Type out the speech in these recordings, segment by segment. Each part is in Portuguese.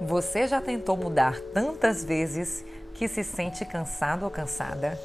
Você já tentou mudar tantas vezes que se sente cansado ou cansada?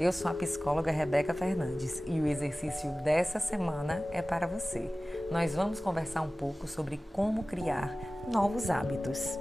Eu sou a psicóloga Rebeca Fernandes e o exercício dessa semana é para você. Nós vamos conversar um pouco sobre como criar novos hábitos.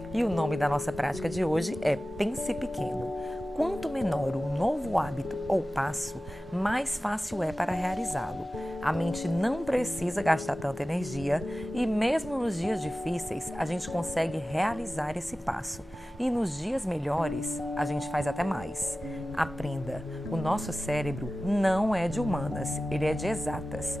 E o nome da nossa prática de hoje é Pense Pequeno. Quanto menor o novo hábito ou passo, mais fácil é para realizá-lo. A mente não precisa gastar tanta energia e, mesmo nos dias difíceis, a gente consegue realizar esse passo. E nos dias melhores, a gente faz até mais. Aprenda: o nosso cérebro não é de humanas, ele é de exatas.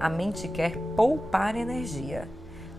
A mente quer poupar energia.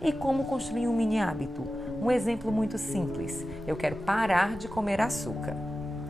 E como construir um mini hábito? Um exemplo muito simples: eu quero parar de comer açúcar.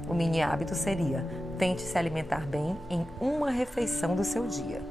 O mini hábito seria: tente se alimentar bem em uma refeição do seu dia.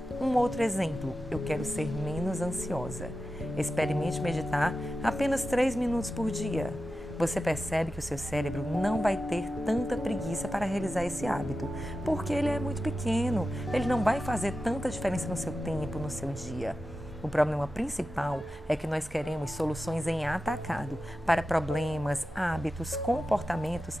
Um outro exemplo: eu quero ser menos ansiosa. Experimente meditar apenas 3 minutos por dia. Você percebe que o seu cérebro não vai ter tanta preguiça para realizar esse hábito, porque ele é muito pequeno, ele não vai fazer tanta diferença no seu tempo, no seu dia. O problema principal é que nós queremos soluções em atacado para problemas, hábitos, comportamentos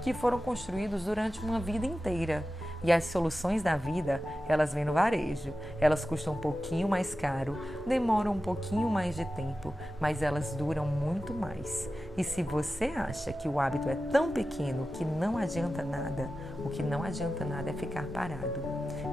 que foram construídos durante uma vida inteira. E as soluções da vida, elas vêm no varejo. Elas custam um pouquinho mais caro, demoram um pouquinho mais de tempo, mas elas duram muito mais. E se você acha que o hábito é tão pequeno que não adianta nada, o que não adianta nada é ficar parado.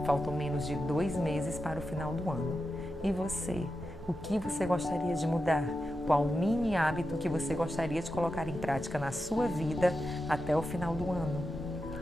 Faltam menos de dois meses para o final do ano. E você? O que você gostaria de mudar? Qual mini hábito que você gostaria de colocar em prática na sua vida até o final do ano?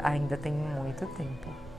Ainda tem muito tempo.